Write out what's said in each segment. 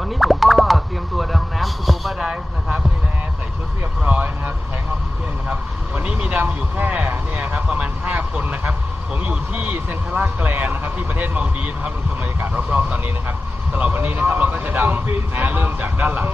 ตอนนี้ผมก็เตรียมตัวดำน้ำสกูบาไดฟ์นะครับนี่นะฮะใส่ชุดเรียบร้อยนะครับแทงออกซิเจนนะครับวันนี้มีดำอยู่แค่เนี่ยครับประมาณ 5 คนนะครับ ผมอยู่ที่เซนทรัลแกลนนะครับที่ประเทศมาลดีฟนะครับลองชมบรรยากาศรอบๆตอนนี้นะครับสำหรับวันนี้นะครับเราก็จะดำนะฮะเริ่มจากด้านหลัง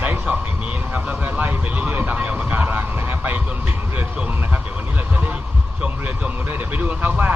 ไดฟ์ช็อปแห่งนี้นะครับแล้วก็ไล่ไปเรื่อยๆตามแนวปะการังนะฮะไปจนถึงเรือจมนะครับ เดี๋ยววันนี้เราจะได้ชมเรือจมกันด้วยเดี๋ยวไปดูกันครับว่า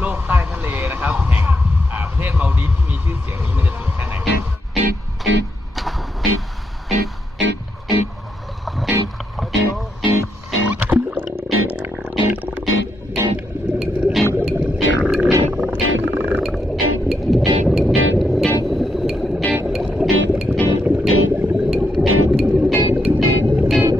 โลกใต้ทะเลนะครับแห่ง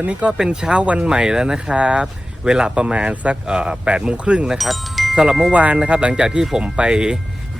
อนนี้ก็เป็นเช้าวันใหม่แล้วนะครับ เวลาประมาณสักแปดโมงครึ่งนะครับสำหรับเมื่อวานนะครับ หลังจากที่ผมไป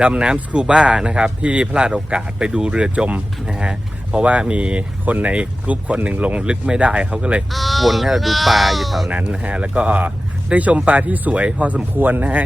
ดำน้ำสกูบ้านะครับที่พลาดโอกาสไปดูเรือจมนะฮะเพราะว่ามีคนในกลุ่มคนหนึ่งลงลึกไม่ได้เขาก็เลยวนให้เราดูปลาอยู่แถวนั้นนะฮะแล้วก็ได้ชมปลาที่สวยพอสมควรนะฮะ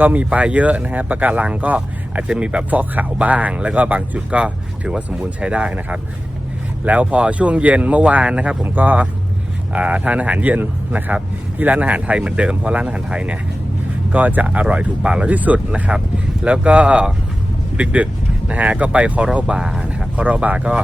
ก็มีปลาเยอะนะฮะปะการังก็อาจจะมีแบบฟอกขาวบ้าง แล้วก็บางจุดก็ถือว่าสมบูรณ์ใช้ได้นะครับ แล้วพอช่วงเย็นเมื่อวานนะครับ ผมก็ ทานอาหารเย็นนะครับ ที่ร้านอาหารไทยเหมือนเดิมเพราะร้านอาหารไทยเนี่ยก็จะอร่อยถูกปากเราที่สุดนะครับ แล้วก็ดึกๆนะฮะก็ไปคอรัลบาร์นะครับคอรัลบาร์ก็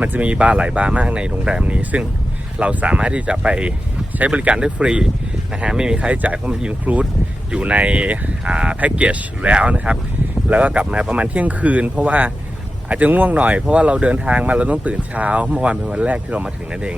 มันจะมีบาร์หลายบาร์มากในโรงแรมนี้ ซึ่งเราสามารถที่จะไปใช้บริการได้ฟรีนะฮะไม่มีค่าใช้จ่ายเพราะมันอินคลูดอยู่ในแพ็กเกจอยู่แล้วนะครับ แล้วก็กลับมาประมาณเที่ยงคืน เพราะว่าอาจจะง่วงหน่อยเพราะว่าเราเดินทางมาเราต้องตื่นเช้าเมื่อวานเป็นวันแรกที่เรามาถึงนั่นเอง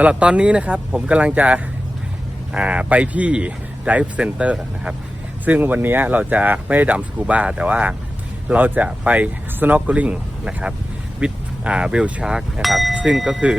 สำหรับตอนนี้นะครับผมกำลังจะอ่าไปที่ Dive Center นะครับ ซึ่งวันนี้เราจะไม่ได้ดำสกูบาแต่ว่าเราจะไป snorkeling นะครับวิดอ่าเวลชาร์กนะครับ ซึ่งก็คือ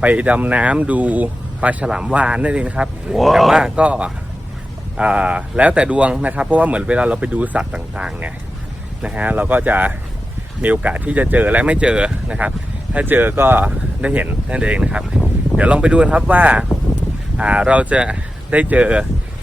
ไปดำน้ำดูปลาฉลามวานนั่นเองนะครับแต่ว่าก็อ่าแล้วแต่ดวงนะครับ เพราะว่าเหมือนเวลาเราไปดูสัตว์ต่างๆเนี่ยนะฮะเราก็จะมีโอกาสที่จะเจอและไม่เจอนะครับ ถ้าเจอก็ได้เห็นนั่นเองนะครับ เดี๋ยวลองไปดูกันครับว่าาเราจะได้เจอ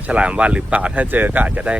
ฉลามวาฬหรือเปล่า ถ้าเจอก็อาจจะได้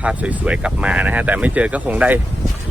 ภาพสวยๆกลับมานะฮะ แต่ไม่เจอก็คงได้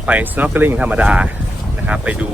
ไป snorkeling ธรรมดานะครับ ไปดู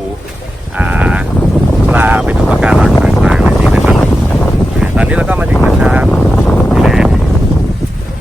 ปลาไปดูปะการังต่างๆนั่นเองนะครับอ่ตอนนี้เราก็มาถึงนะครับนี่นะฮะ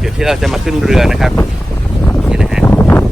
จุดที่เราจะมาขึ้นเรือนะครับนี่นะฮะ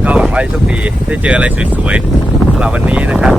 ก็หวังว่าโชคดีได้เจออะไรสวยๆสำหรับวันนี้นะครับ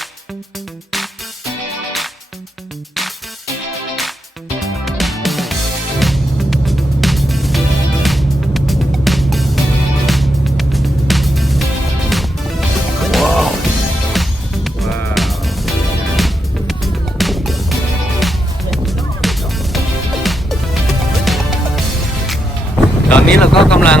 ตอนนี้เราก็กำลัง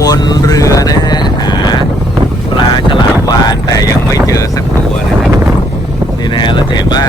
วนเรือนะฮะหาปลาฉลามวานแต่ยังไม่เจอสักตัวนะครับนี่นะฮะเราจะเห็นว่า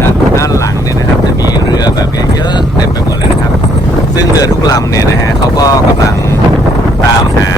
ด้านด้านหลังเนี่ยนะครับ จะมีเรือแบบเนี้ยเยอะเต็มไปหมดเลยนะครับ ซึ่งเรือทุกลำเนี่ยนะฮะเขาก็กำลังตามหา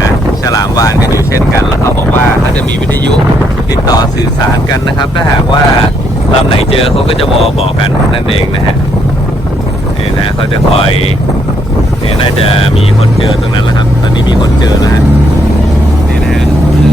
ฉลามวานกันอยู่เช่นกัน แล้วเขาบอกว่าถ้าจะมีวิทยุติดต่อสื่อสารกันนะครับ ถ้าหากว่าลำไหนเจอเขาก็จะวอบอกกันนั่นเองนะฮะนี่นะเขาจะคอย เนี่ยน่าจะมีคนเจอตรงนั้นแล้วครับ ตอนนี้มีคนเจอแล้วฮะนี่นะฮะ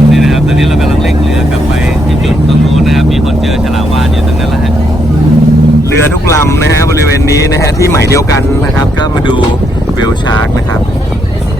นี่นะครับ ตอนนี้เรากำลังเร่งเรือกลับไปที่จุดตรงนู้นนะครับ มีคนเจอฉลามวานอยู่ตรงนั้นแล้วฮะเรือทุกลำนะฮะบริเวณนี้นะฮะที่หมายเดียวกันนะครับ ก็มาดูเวลชาร์กนะครับ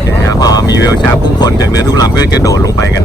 นะฮะพอมีเวลชาร์กุ้งคนจากเรือทุกลำก็กระโดดลงไปกัน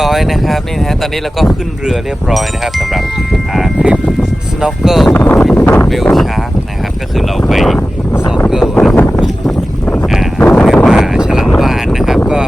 ตอนนี้เราก็ขึ้นเรือเรียบร้อยนะครับสำหรับอ่าคลิป snorkel whale shark นะครับ ก็คือเราไป snorkel นะครับดูอ่าเรียกว่าฉลามวาฬนะครับ ก็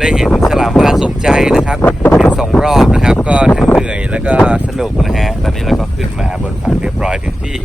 ได้เห็นฉลามวาฬสมใจนะครับเห็นสองรอบนะครับ ก็ทั้งเหนื่อยแล้วก็สนุกนะฮะตอนนี้เราก็ขึ้นมาบนฝั่งเรียบร้อยถึงที่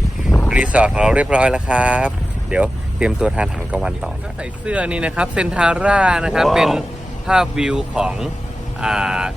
รีสอร์ทของเราเรียบร้อยแล้วครับ เดี๋ยวเตรียมตัวทานอาหารกลางวันต่อก็ใส่เสื้อนี่นะครับเซนทาร่านะครับเป็นภาพวิวของอ่า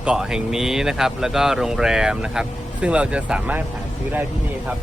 เกาะแห่งนี้นะครับ แล้วก็โรงแรมนะครับ ซึ่งเราจะสามารถหาซื้อได้ที่นี่ครับ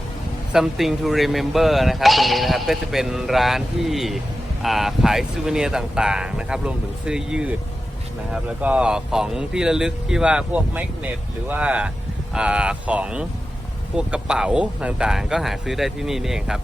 something to remember นะครับตรงนี้นะครับก็จะเป็นร้านที่ขายซูเวเนียร์ต่างๆนะครับ รวมถึงเสื้อยืดนะครับ แล้วก็ของที่ระลึกที่ว่าพวกแมกเนตหรือว่าอาของพวกกระเป๋าต่างๆ ก็หาซื้อได้ที่นี่นี่เองครับ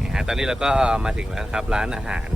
นะฮะตอนนี้เราก็มาถึงแล้วครับร้านอาหาร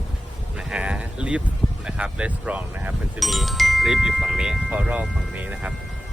นะฮะลิฟ นะครับรีสอร์ทนะครับมันจะมีลิฟอยู่ฝั่งนี้คอรอฝั่งนี้นะครับ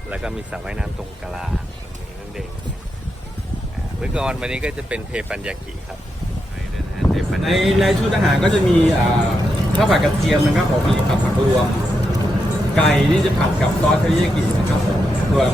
แล้วก็มีสระว่ายน้ำตรงกลางตรงนี้นั่นเองอ่ามื้อกลางวันวันนี้ก็จะเป็นเทปัญญากิครับไปเลยนะฮะเทปัญในญากิในชุดอาหารก็จะมีอ่าข้าวผัดกระเทียมนะครับผมมีผัดผักรวม ไก่นี่จะผัดกับซอสเทริยากินะครับผมส่วน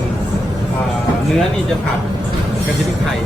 อ่าเนื้อนี่จะผัดกระเทียมพริกไทย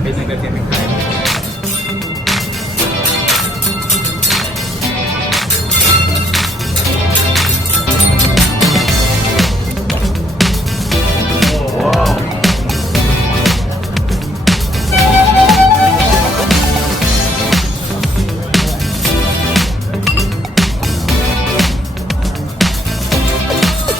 เป็นในกระเทียมพริกไทย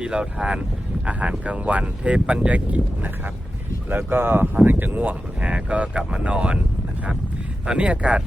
ที่เราทานอาหารกลางวันเทปัญญากินะครับ แล้วก็ค่อนข้างจะง่วงนะฮะก็กลับมานอนนะครับ ตอนนี้อากาศ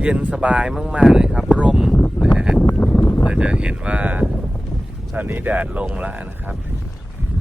เย็นสบายมากๆเลยครับร่มนะฮะเราจะเห็นว่าตอนนี้แดดลงแล้วนะครับ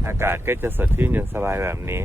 อากาศก็จะสดชื่นเย็นสบายแบบนี้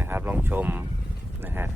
นะครับ ลองชมนะฮะ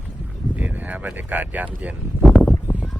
นี่นะฮะบรรยากาศยามเย็น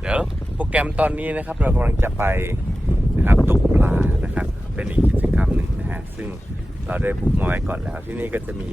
เดี๋ยวโปรแกรมตอนนี้นะครับ เรากำลังจะไปนะครับตกปลานะครับ เป็นอีกกิจกรรม ซึ่งเราได้บุกมาไว้ก่อนแล้ว ที่นี่ก็จะมี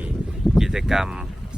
กิจกรรม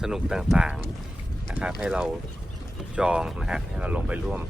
สนุกต่างๆนะครับ ให้เราจองนะฮะให้เราลงไปร่วม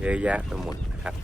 เยอะแยะไปหมดนะครับ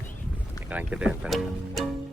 กำลังจะเดินไปนะครับ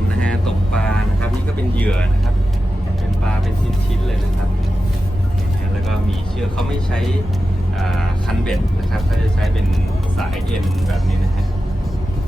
อุปกรณ์นะฮะตกปลานะครับ นี่ก็เป็นเหยื่อนะครับ เป็นปลาเป็นชิ้นๆเลยนะครับ แล้วก็มีเชือกเขาไม่ใช้คันเบ็ดนะครับเขาจะใช้เป็นสายเอ็นแบบนี้นะฮะ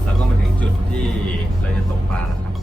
แล้วก็มาถึงจุดที่เราจะตกปลาแล้วครับ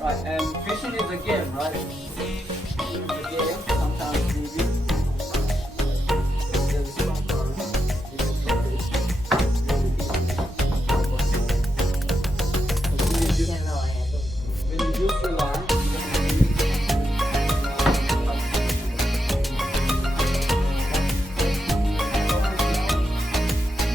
Right, and fishing is a game, right? Fishing is a game. Sometimes we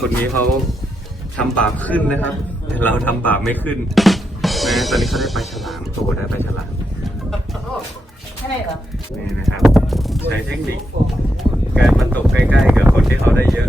คนนี้เขาทำบาปขึ้นนะครับ แต่เราทำบาปไม่ขึ้นนะตอนนี้เขาได้ไปฉลามโตได้ไปลาฉลามนี่นะครับใช้เทคนิค การมันตกใกล้ๆ กับคนที่เขาได้เยอะ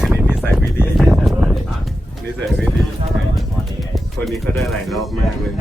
อันนี้นิสัยไม่ดีนิสัยไม่ดี คนนี้เขาได้หลายรอบมากเลย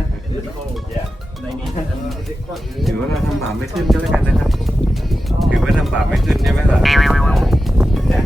ถือว่าเราทำบาปไม่ขึ้นก็แล้วกันนะครับถือว่าทำบาปไม่ขึ้นใช่ไหมล่ะ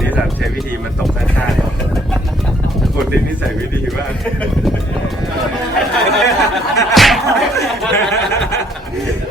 นี้สัตใช้วิธีมันตกข้างๆคนที่นี่ใส่วิธีมาก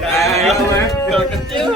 ได้แล้วไหมเกิดกันจิ้ว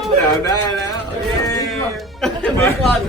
ได้แล้วโอเคมาก่อน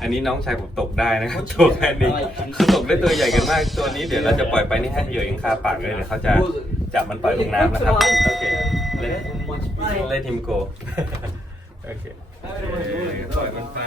อันนี้น้องชายผมตกได้นะครับตัแค่นี้คือตกได้ตัวใหญ่กันมากตัวนี้เดี๋ยวเราจะปล่อยไปนี่ฮะเหยื่อยังคาปากเลยเดี๋ยวเขาจะ จับมันปล่อยลงน้ำนะครับ โอเค let let him go โอเคปล่อยมันไป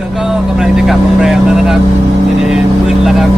แล้วก็กำลังจะกลับโรงแรมแล้วนะครับทีนี้มืดแล้วครับ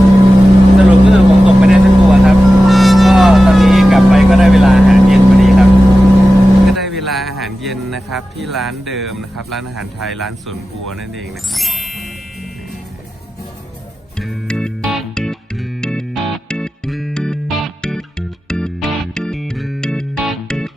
สรุปก็คือผมตกไม่ได้ทั้งตัวครับ ก็ตอนนี้กลับไปก็ได้เวลา เย็นนะครับที่ร้านเดิมนะครับ ร้านอาหารไทยร้านสวนบัวนั่นเองนะครับ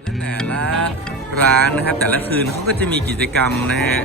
และแต่ละร้านนะครับแต่ละคืนเขาก็จะมีกิจกรรมนะฮะ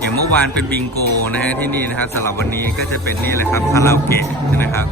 อย่างเมื่อวานเป็นบิงโกนะฮะที่นี่นะครับสำหรับวันนี้ก็จะเป็นนี่แหละครับคาราโอเกะนะครับ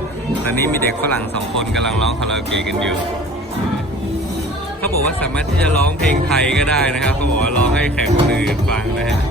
ตอนนี้มีเด็กฝรั่งสองคนกำลังร้องคาราโอเกะกันอยู่ บอกว่าสามารถที่จะร้องเพลงไทยก็ได้นะครับเขาบอกว่าร้องให้แขกคนอื่นฟังนะฮะ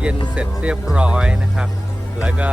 เย็นเสร็จเรียบร้อยนะครับ แล้วก็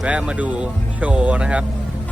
แวะมาดูโชว์นะครับ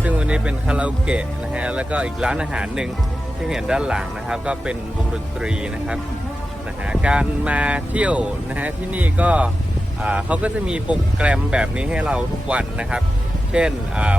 ซึ่งวันนี้เป็นคาราโอเกะนะฮะ แล้วก็อีกร้านอาหารหนึ่งที่เห็นด้านหลังนะครับ ก็เป็นวงดนตรีนะครับนะฮะการมาเที่ยวนะฮะที่นี่ก็เขาก็จะมีโปรแกรมแบบนี้ให้เราทุกวันนะครับ เช่น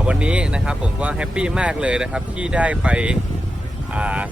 วันนี้นะครับผมก็แฮปปี้มากเลยนะครับที่ได้ไป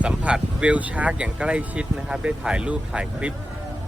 สัมผัสเวลชาร์กอย่างใกล้ชิดนะครับ ได้ถ่ายรูปถ่ายคลิป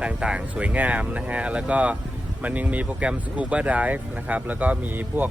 ต่างๆ สวยงามนะฮะ แล้วก็มันยังมีโปรแกรม Scuba Dive นะครับ แล้วก็มีพวก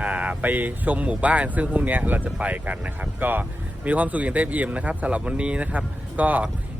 อ่าไปชมหมู่บ้าน ซึ่งพรุ่งนี้เราจะไปกันนะครับ ก็มีความสุขอย่างเต็มอิ่มนะครับสำหรับวันนี้นะครับ ก็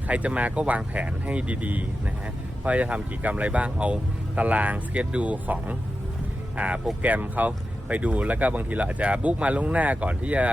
ใครจะมาก็วางแผนให้ดีๆนะฮะว่าจะทำกิจกรรมอะไรบ้างเอาตารางสเก็ตดูของอ่าโปรแกรมเขาไปดูแล้วก็บางทีเราอาจจะบุ๊กมาล่วงหน้าก่อนที่จะ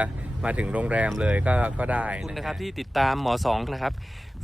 มาถึงโรงแรมเลยก็ก็ได้ขอบคุณนะครับที่ติดตามหมอสองนะครับ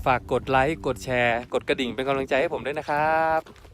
ฝากกดไลค์กดแชร์ กดกระดิ่งเป็นกำลังใจให้ผมด้วยนะครับ